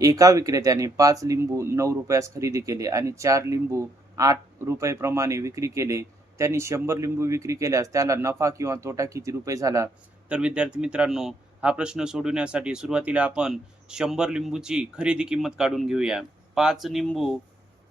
एका विक्रेत्याने पाच लिंबू नऊ रुपयास खरेदी केले आणि चार लिंबू आठ रुपये प्रमाणे विक्री केले. त्यांनी शंभर लिंबू विक्री केल्यास त्याला नफा किंवा तोटा किती रुपये झाला? तर विद्यार्थी मित्रांनो हा प्रश्न सोडवण्यासाठी सुरुवातीला आपण शंभर लिंबूची खरेदी किंमत काढून घेऊया. पाच लिंबू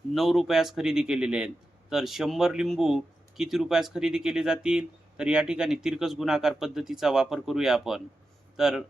नऊ रुपयास खरेदी केलेले आहेत. तर शंभर लिंबू किती रुपयास खरेदी केले जातील? तर या ठिकाणी तिरकस गुणाकार पद्धतीचा वापर करूया आपण. तर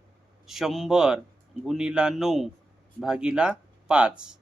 शंभर गुणिला नऊ भागीला पाच.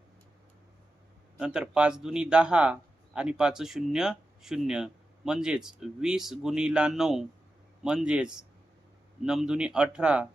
नंतर पाच दुनी दहा आणि पाच शून्य शून्य. म्हणजेच वीस गुणीला नऊ. म्हणजेच नमदुनी अठरा.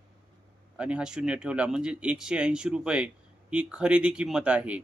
आणि हा शून्य ठेवला. म्हणजे एकशे ऐंशी रुपये ही खरेदी किंमत आहे.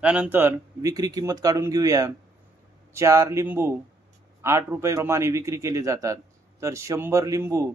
त्यानंतर विक्री किंमत काढून घेऊया. चार लिंबू आठ रुपये प्रमाणे विक्री केले जातात. तर शंभर लिंबू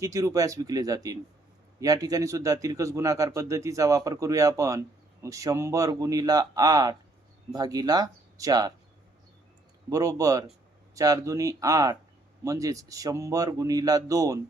किती रुपयास विकले जातील? या ठिकाणी सुद्धा तिरकस गुणाकार पद्धतीचा वापर करूया आपण. शंभर गुणिला आठ भागीला चार. बरोबर चार दुनी आठ म्हणजेच शंभर गुणिला दोन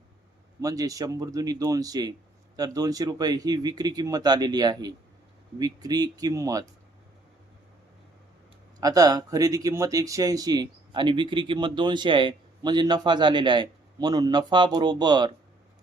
म्हणजे शंभर दुनी दोनशे. तर दोनशे रुपये ही विक्री किंमत आलेली आहे. विक्री किंमत. आता खरेदी किंमत एकशे ऐंशी आणि विक्री किंमत दोनशे आहे. म्हणजे नफा झालेला आहे. म्हणून नफा बरोबर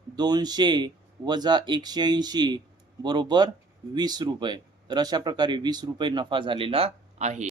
दोनशे वजा एकशे ऐंशी बरोबर वीस रुपये. तर अशा प्रकारे वीस रुपये नफा झालेला आहे.